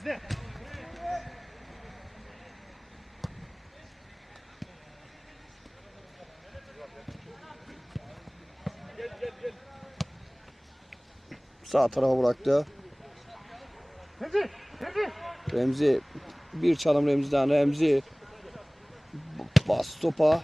Bizde. Sağ tarafa bıraktı. Remzi. Remzi. Remzi bir çalım Remzi'den Remzi bas topa.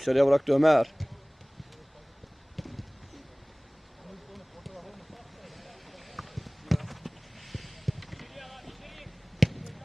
Dışarıya bıraktı Ömer.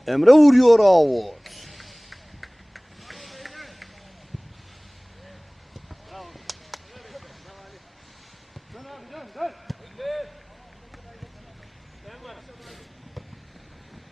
Emre vuruyor dön.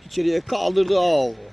İçeriye kaldırdı out.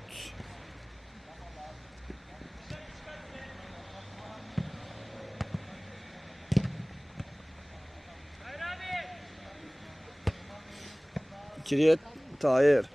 İçeriye Tahir.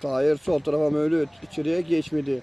Tahir sol tarafa Mevlüt. İçeriye geçmedi.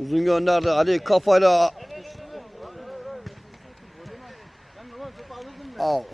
Uzun gönderdi. Ali kafayla out.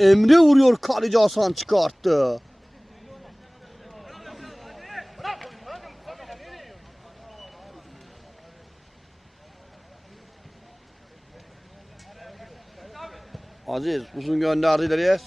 Emre vuruyor kaleci Hasan çıkarttı. Aziz uzun gönderdi ileriye.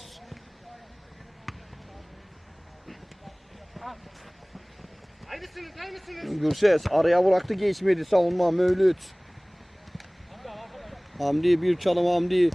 Gürses araya bıraktı geçmedi savunma Mevlüt. Hamdi bir çalım Hamdi.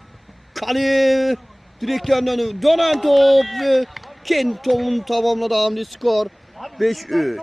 Kale direkten dönü dönen top ve kendi topunu tamamladı Hamdi skor. Abi 5-3.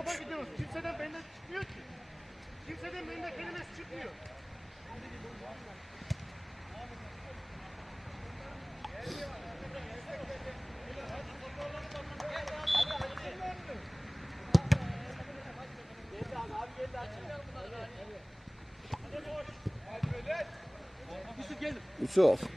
buradan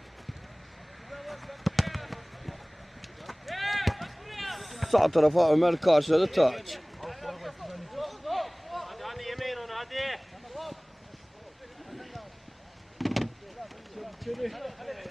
Sağ tarafa Ömer karşıladı Taç.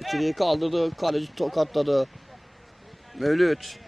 İçeriye kaldırdı. Kaleci tokatladı. Mevlüt.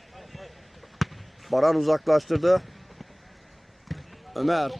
Baran uzaklaştırdı. Ömer.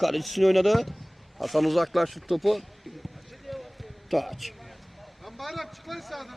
Kalecisini oynadı. Hasan uzaklaştırdı topu. Taç. Lan bayram çık sağdan.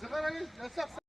Sigarayı yasak.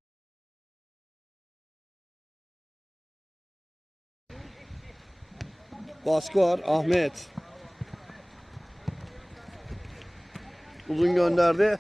Baskı var. Ahmet. Uzun gönderdi.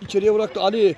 İçeriye bıraktı Ali.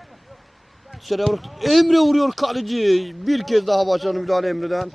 İçeriye bıraktı. Emre vuruyor kaleci. Bir kez daha başarılı müdahale Emre'den.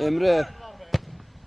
Emre.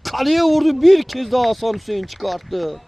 Kaleye vurdu. Bir kez daha Hasan Hüseyin çıkarttı.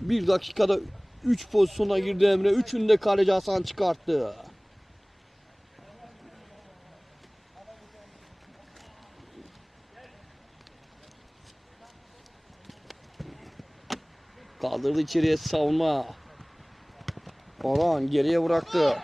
Bir dakikada 3 pozisyona girdi Emre. Üçünü de kaleci Hasan çıkarttı. Kaldırdı içeriye savunma. Orhan geriye bıraktı.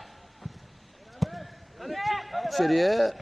İçeriye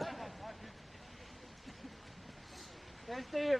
Testeyim.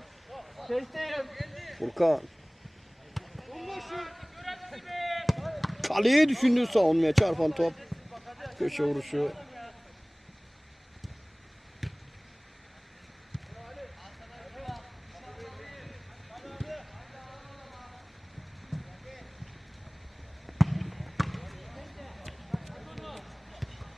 Testeyim. Furkan. Kaleye düşündü savunmaya çarpan top. Köşe vuruşu.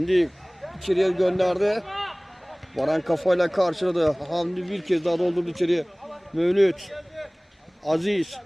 Hamdi içeriye gönderdi. Varan kafayla karşıladı. Hamdi bir kez daha doldurdu içeriye. Mevlüt. Aziz.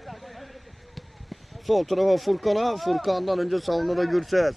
Sol tarafa Furkan'a. Furkan'dan önce savunmada Gürses.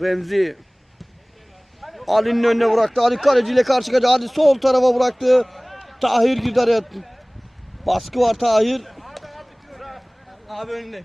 Remzi. Ali'nin önüne bıraktı. Ali kaleciyle karşı karşıya. Ali sol tarafa bıraktı. Tahir girdi araya. Baskı var Tahir. Abi önünde.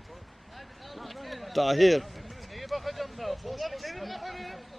Tahir. Neye bakacağım daha? Solları çevir kafanı.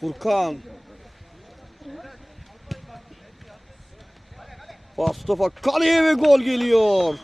Furkan. Topa kaleye ve gol geliyor.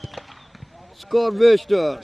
Skor 5-4.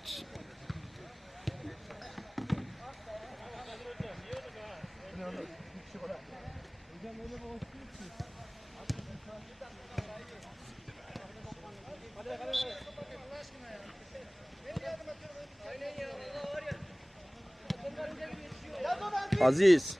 Aziz.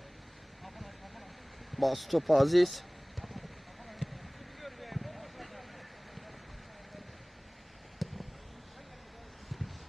Bas topa Aziz.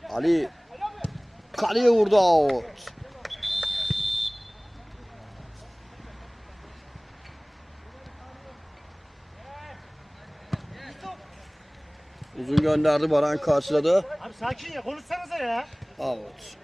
Ali. Kaleye vurdu out. Uzun gönderdi Baran karşıladı. Abi sakin ya konuşsanıza ya. Out.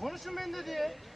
Konuşun ben de diye.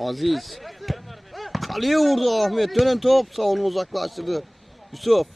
Aziz. Kaleye vurdu Ahmet. Dönen top savunma uzaklaştırdı. Yusuf.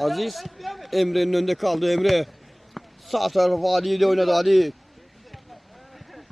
Aziz. Emre'nin önünde kaldı Emre. Sağ tarafa Ali ile oynadı Ali.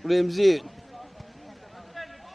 Remzi.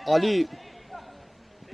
Ali.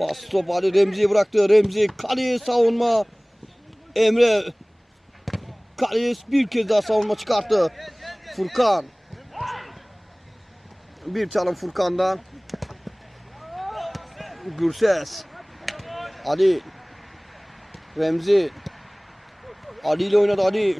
Bas top Ali Remzi'ye bıraktı. Remzi kaleye savunma. Emre. Kaleye bir kez daha savunma çıkarttı. Furkan. Bir çalım Furkan'dan. Gürses. Ali. Remzi. Ali ile oynadı Ali.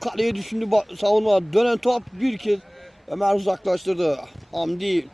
Kaleye düşündü savunma. Dönen top bir kez Ömer uzaklaştırdı. Hamdi.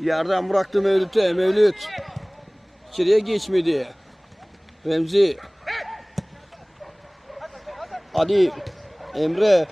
Yerden bıraktı Mevlüt'e. Mevlüt. İçeriye geçmedi. Remzi. Ali. Emre.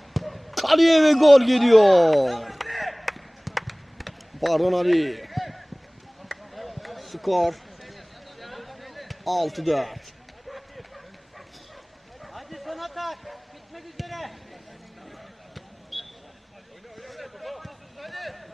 Kaleye ve gol geliyor. Pardon Ali. Skor 6-4. Hadi son atak. Bitmek üzere.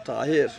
Tahir.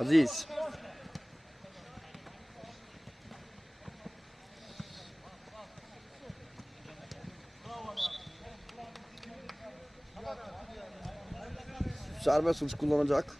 Aziz. Serbest vuruş kullanacak.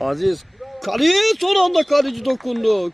Aziz kaleye son anda kaleci dokundu.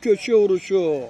Köşe vuruşu.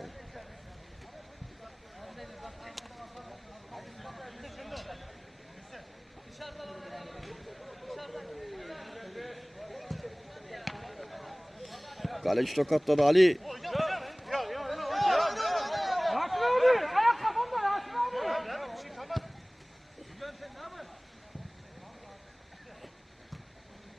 Kaleci tokatladı Ali.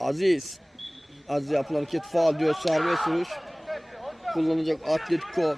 Aziz. Aziz yapılan hareket faal diyor. Serbest vuruş. Kullanacak Atletico.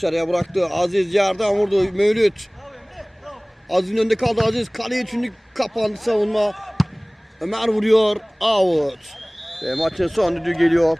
Dışarıya bıraktı. Aziz yerden vurdu. Mevlüt. Aziz'in önünde kaldı Aziz. Kaleye çünkü kapandı savunma. Ömer vuruyor. Out. Ve maçın son düdüğü geliyor.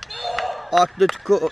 Atletico